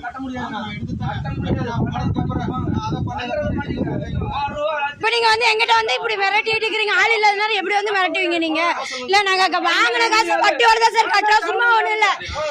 கட்ட முடியாது இப்ப நீங்க வந்து எங்கிட்ட வந்து இப்படி மிரட்டிட்டு இருக்கிறீங்க ஆள் இல்லாதனால எப்படி வந்து மிரட்டுவீங்க நீங்க? இல்ல நாங்க க- வாங்கின காசு வட்டியோட தான் சார் கட்டுறோம். சும்மா ஒண்ணும் இல்ல.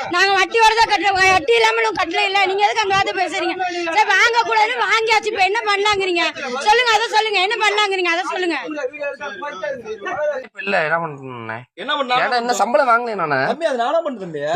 நாங்க வட்டியோட தான் கட்டுறோம். வட்டி இல்லாம நம்ம கட்டல இல்ல. நீங்க எதுக்கு அந்த வார்த்தை பேசுறீங்க? சரி வாங்க கூடாதுன்னு வாங்கியாச்சு. இப்ப என்ன பண்ணலாங்கிறீங்க சொல்லுங்க அதை சொல்லுங்க. என்ன பண்ணலாங்கிறீங்க அதை சொல்லுங்க. இல்ல என்ன பண்ணேன் என்ன பண்ணா என்ன சம்பளம் வாங்கினேன் நானு.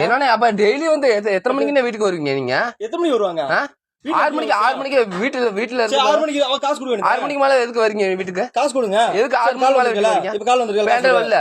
நானா அப்ப டெய்லி வந்து எத்த- எத்தனை மணிக்கு வீட்டுக்கு வருவீங்க நீங்க? எத்தனை மணிக்கு வருவாங்க? ஆ? ஆறு மணிக்கு ஆறு மணிக்கு வீட்டுல வீட்டுல ஆறு இருந்து மணிக்கு அவ காசு கொடுங்க ஆறு மணிக்கு மேல எதுக்கு வரீங்க வீட்டுக்கு? காசு கொடுங்க. எதுக்கு ஆறு கால் மேல வரீங்க? இப்ப கால் வந்திருக்கல வரல.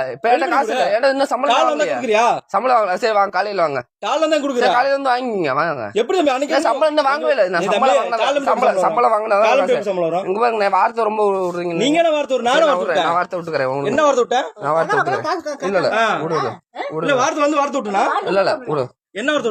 காசு இல்ல. இன்னும் சம்பளம் கால் வந்தா கொடுக்குறியா? சம்பளம் வாங்கல சரி வாங்க காலையில வாங்க. கால் வந்தா சரி கொடுக்குறியா காலையில வந்து வாங்கிங்க வாங்க. எப்படி அன்னைக்கு சம்பளம் இன்னும் வாங்கவே இல்லை? நான் சம்பளம் வாங்கினா சம்பளம் சம்பளம் வாங்கினா காலம் தான் எப்படி சம்பளம் வரும். இங்க பாருங்க நான் வார்த்தை ரொம்ப விடுறீங்க நீங்க என்ன வார்த்தை ஒரு நான் வார்த்தை நான் விட்டுக்கிறேன் உங்களுக்கு என்ன வார்த்தை விட்டேன் நான் வார்த்தை விட்டுக்கிறேன். இல்ல இல்ல ஆ. விடு விடு இல்ல விடு வார்த்தை வந்து வார்த்தை விட்டுனா? இல்ல இல்ல விடு என்ன வார்த்தை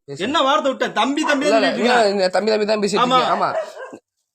பேசுங்க. என்ன வார்த்தை விட்டேன் தம்பி தம்பி தம்பி தம்பி தான் பேசிட்டு ஆமா.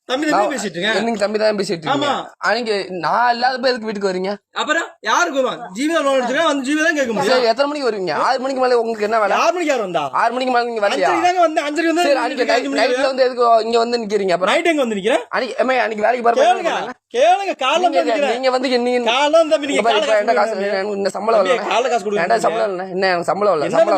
தம்பி தம்பி பேசிட்டு இருக்கேன். நீங்க தம்பி தான் பேசிட்டு இருக்கீங்க. அன்னைக்கு நான் இல்லாதப்ப எதுக்கு வீட்டுக்கு வரீங்க? அப்புறம் யாருக்கு வருவான் ஜீவிதா லோன் அந்த ஜீவிதா கேட்க முடியும். எத்தனை மணிக்கு வருவீங்க? ஆறு மணிக்கு மேல உங்களுக்கு என்ன வேலை? ஆறு மணிக்கு யார் வந்தா? ஆறு மணிக்கு மேல நீங்க வரலையா அஞ்சரை தாங்க வந்து அஞ்சரை வந்து சரி அன்னைக்கு நைட் நைட்ல வந்து எதுக்கு இங்க வந்து நிக்கிறீங்க அப்புறம்? நைட் எங்க வந்து நிக்கிறேன்? அன்னைக்கு ஏம்மா, அன்னைக்கு வேலைக்கு பாருங்க கேளுங்க. காலைல வந்து நீங்க வந்து நீங்க காலைல வந்து நீங்க என்ன காசு. இல்ல, இந்த சம்பளம் வரல காலைல காசு கொடுங்க. ஏன்டா சம்பளம் இல்ல? என்ன எனக்கு சம்பளம் இல்ல என்ன சம்பளம்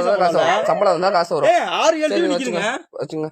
வந்தா காசு சம்பளம் வரும். சம்பளம் வந்தா? காசு வரும். ஆறு ஏழு வச்சுங்க நிக்கிறீங்க? வச்சுங்க.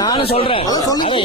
நானும் சொல்றேன்.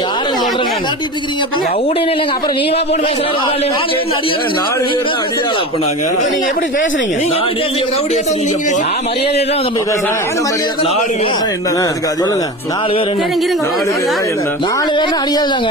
யாரும் சொல்றேன் ரவுடின்னு இல்லைங்க. அப்புறம் நீ வா போன் இப்ப நீங்க எப்படி பேசுறீங்க? நான் மரியாதை தான் தம்பி பேசுறேன். சொல்லுங்க. நாலு பேர் என்ன. நாலு பேர் தாங்க.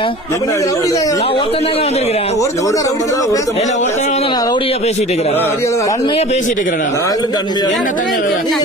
நான் ஒருத்தன் தாங்க வந்திருக்கிறேன். என்ன ஒருத்தன் வந்து நான் ரவுடியா பேசிட்டு இருக்கிறேன். தன்மையா பேசிட்டு இருக்கிறேன் நான். என்ன தன்மை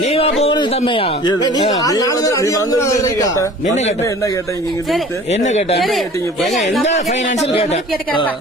நீ வா போறது தன்மையா? என்ன கேட்டேன் என்ன கேட்டீங்க என்ன கேட்டேன் எந்த. பைனான்சியல்.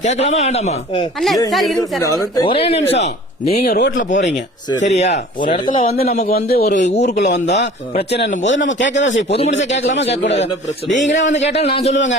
கேட்கலாமா? வேண்டாமா? அண்ணா சார் இருங்க சார். ஒரே நிமிஷம். நீங்க ரோட்ல போறீங்க. சரியா? ஒரு இடத்துல வந்து நமக்கு வந்து ஒரு ஊருக்குள்ள வந்தோம் பிரச்சனை போது நம்ம கேட்கதான் செய்யும். பொது மனுஷன் கேட்கலாமா கேட்க கூடாது நீங்களே வந்து கேட்டா நான் சொல்லுவேங்க.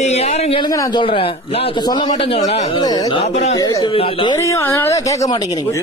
நீங்க யாரும் கேளுங்க நான் சொல்றேன். நான் சொல்ல மாட்டேன்னு சொல்றேன். அப்புறம் நான் தெரியும் அதனாலதான் கேட்க மாட்டேங்கிறீங்க.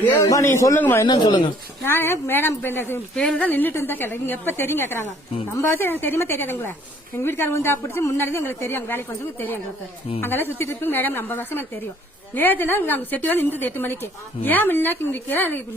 நீங்க சொல்லுங்கம்மா என்னன்னு சொல்லுங்க. நானே மேடம் பேரு தான் நின்னுட்டு இருந்தா கேட்டேன். நீங்க எப்ப தெரியும் கேக்குறாங்க. நம்ம வந்து எனக்கு தெரியுமா தெரியாதுங்களே? எங்க வீட்டுக்காரங்க வந்து பிடிச்சி முன்னாடி எங்களுக்கு தெரியும். வேலைக்கு வந்து தெரியும் எங்களுக்கு. அங்கெல்லாம் சுத்திட்டு இருக்கு மேடம். நம்ம வருஷம் எனக்கு தெரியும். நேற்றுனா நாங்க செட்டு நின்றது எட்டு மணிக்கு. ஏன் முன்னாடி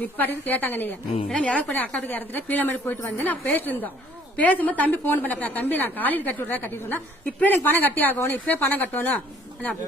நிப்பாட்டி கேட்டாங்க நீங்க. மேடம் இறக்க பண்ணி அக்காவுக்கு இறந்துட்டு பீளமேடு போயிட்டு வந்து நான் பேசிட்டு இருந்தோம் பேசும்போது தம்பி போன் பண்ண தம்பி நான் காலையில் கட்டி விடுறேன் கட்டி சொன்னா இப்ப எனக்கு பணம் கட்டி ஆகணும் இப்பவே பணம் கட்டணும்.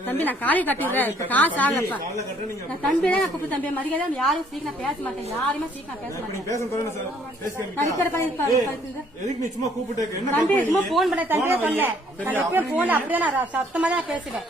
தம்பி நான் காலையில் கட்டி விடுறேன் காசு ஆகலப்பா. நான் தம்பி தான் நான் கூப்பிட்டு தம்பி மரியாதை யாரும் சீக்கிரம் பேச மாட்டேன் யாருமே சீக்கிரம் பேச மாட்டேன். தம்பி சும்மா போன் பண்ண தம்பி தான் சொன்னேன் போன் அப்படியே நான் சத்தமா தான் பேசுவேன்.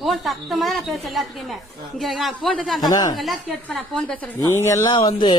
போன் சத்தமா தான் நான் பேசுவேன் எல்லாத்துக்குமே. இங்க நான் போன் பேச அந்த எல்லாத்தையும் நான் போன் பேசுறது. நீங்க எல்லாம் வந்து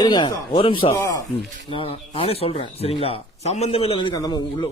இருங்க ஒரு நிமிஷம். நானே சொல்றேன் சரிங்களா? சம்பந்தமே இல்ல எதுக்கு அந்த அம்மா உள்ள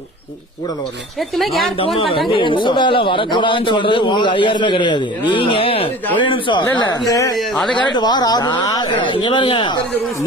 ஊடல வரணும். ஊடால வரக்கூடாதுன்னு சொல்றது உங்களுக்கு அதிகாரமே கிடையாது. நீங்க ஒரே நிமிஷம். இல்ல இல்ல. அது கரெக்ட் வார இங்க பாருங்க.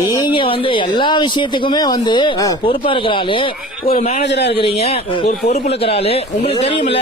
நீங்க வந்து எல்லா விஷயத்துக்குமே வந்து பொறுப்பா இருக்கிற ஆளு ஒரு மேனேஜரா இருக்கிறீங்க ஒரு பொறுப்புல இருக்கிற ஆளு உங்களுக்கு தெரியுமில்ல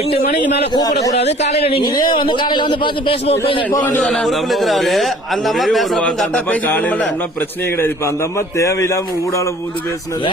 எட்டு மணிக்கு மேல கூப்பிடக்கூடாது. காலையில நீங்க இதே வந்து காலையில வந்து பார்த்து பேசும்போது பேசிட்டு போக வேண்டியதானே அந்த அம்மா பேசுறப்ப கரெக்டா பேசிக்கணும்ல. பிரச்சனையே கிடையாது. இப்ப அந்த அம்மா தேவையில்லாம ஊடால பூந்து பேசுனது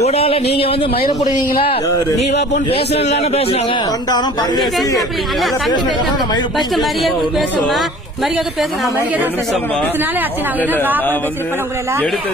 ஊடால நீங்க வந்து மயிர போடுவீங்களா நீ வா போன்னு பேசுறாங்க? பேசுனா ஃபர்ஸ்ட் மரியாதை பேசுமா மரியாதை பேசணும் இதனால ஆச்சு நான் என்ன வா பண்ணி பேசிருப்பேன் உங்களை எல்லாம் எனக்கு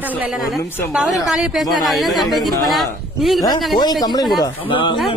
தான் எல்லாம் நானு. அவரு காலையில பேசினாரு என்ன பேசிருப்பேன் நீங்க போய்?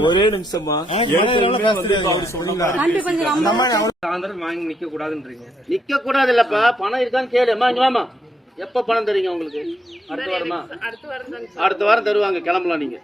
ஒரே நிமிஷமா சாயந்தரம் வாங்கி நிக்க கூடாதுன்றீங்க நிக்க கூடாது இல்லப்பா பணம் இருக்கான்னு கேளு. வாமா எப்ப பணம் தருவீங்க உங்களுக்கு? அடுத்த வாரமா? அடுத்த வாரம் தருவாங்க கிளம்பலாம் நீங்க.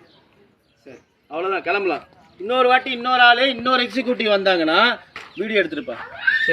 சரி அவ்வளவுதான் கிளம்பலாம். இன்னொரு வாட்டி இன்னொரு ஆளு இன்னொரு எக்ஸிக்யூட்டிவ் வந்தாங்கன்னா வீடியோ எடுத்துருப்பா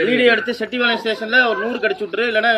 வீடியோ எடுத்து செட்டிவாளையம் ஸ்டேஷன்ல ஒரு நூறு கடிச்சு விட்டுரு இல்லைன்னா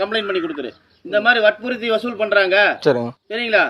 கம்ப்ளைண்ட் பண்ணி கொடுத்துரு. இந்த மாதிரி வற்புறுத்தி வசூல் பண்றாங்க. சரிங்க. சரிங்களா?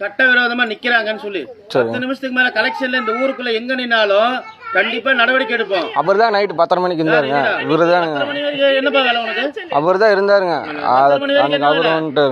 சட்டவிரோதமா நிக்கிறாங்கன்னு சொல்லி. பத்து நிமிஷத்துக்கு மேல கலெக்ஷன்ல இந்த ஊருக்குள்ள எங்க நின்னாலும் கண்டிப்பா நடவடிக்கை எடுப்போம். அவர் தான் நைட்டு பத்தரை மணிக்கு இருந்தாருங்க. இவரு வரைக்கும் என்னப்பா வேலை உனக்கு? அவர் தான் இருந்தாருங்க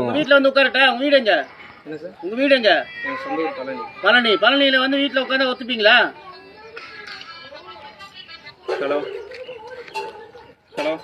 உங்க வீட்டுல வந்து உட்காரட்டா? உங்க வீடு எங்க? உங்க வீடு எங்க? பழனி. பழனியில வந்து வீட்டுல உட்காந்து ஒத்துப்பீங்களா? ஹலோ. ஹலோ.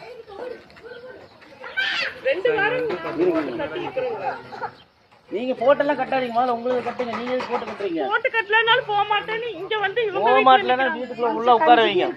நீங்க போட்டெல்லாம் கட்டாதீங்க. முதல்ல உங்களுக்கு கட்டுங்க. நீங்க எதுக்கு போட்டு கட்டுறீங்க? போட்டு கட்டலனாலும் போக மாட்டேன்னு இங்க வந்து இவங்க போக மாட்டலன்னா வீட்டுக்குள்ள உள்ள உட்கார வைங்க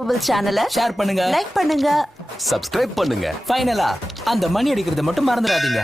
குபல் சேனலை ஷேர் பண்ணுங்க. லைக் பண்ணுங்க. சப்ஸ்கிரைப் பண்ணுங்க. ஃபைனலா அந்த மணி அடிக்கிறத மட்டும் மறந்துடாதீங்க.